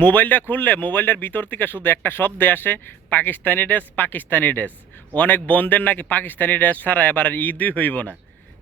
মোবাইলটা খুললে, মোবাইলটার ভিতর থেকে শুধু একটা শব্দে আসে, পাকিস্তানি ড্রেস পাকিস্তানি ড্রেস। অনেক বন্ধের নাকি পাকিস্তানি ড্রেস ছাড়া এবার ঈদই হইব না।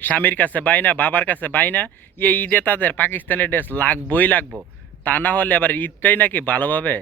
স্বামীর কাছে বাইনা বাবার কাছে বাইনা এই ঈদে তাদের পাকিস্তানি ড্রেস লাগবই লাগবো। তা না হলে আবার ঈদটাই নাকি ভালোভাবে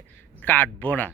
কাটবো না।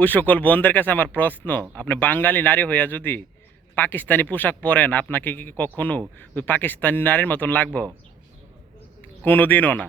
ওই সকল বোনদের কাছে আমার প্রশ্ন, আপনি বাঙালি নারী হইয়া যদি পাকিস্তানি পোশাক পরেন, আপনাকে কি কখনো ওই পাকিস্তানি নারীর মতন লাগবো? কোনো দিনও না।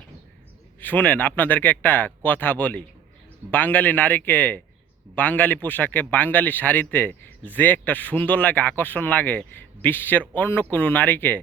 শুনেন, আপনাদেরকে একটা কথা বলি। বাঙালি নারীকে, বাঙালি পোশাকে, বাঙালি শাড়িতে যে একটা সুন্দর লাগে, আকর্ষণ লাগে, বিশ্বের অন্য কোনো নারীকে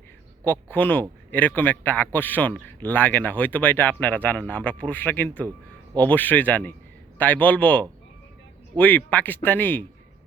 কখনো এরকম একটা আকর্ষণ লাগে না। হয়তো বা এটা আপনারা জানেন না, আমরা পুরুষরা কিন্তু অবশ্যই জানি। তাই বলব, ওই পাকিস্তানি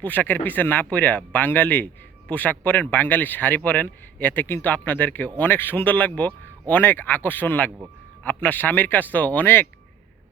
পোশাকের পিছে না পড়া বাঙালি পোশাক পরেন, বাঙালি শাড়ি পরেন, এতে কিন্তু আপনাদেরকে অনেক সুন্দর লাগবো, অনেক আকর্ষণ লাগবো। আপনার স্বামীর কাছ তো অনেক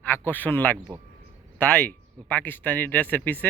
আকর্ষণ লাগবো। তাই পাকিস্তানি ড্রেসের পিছে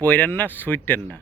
পৈরেন না, সুইটেন না।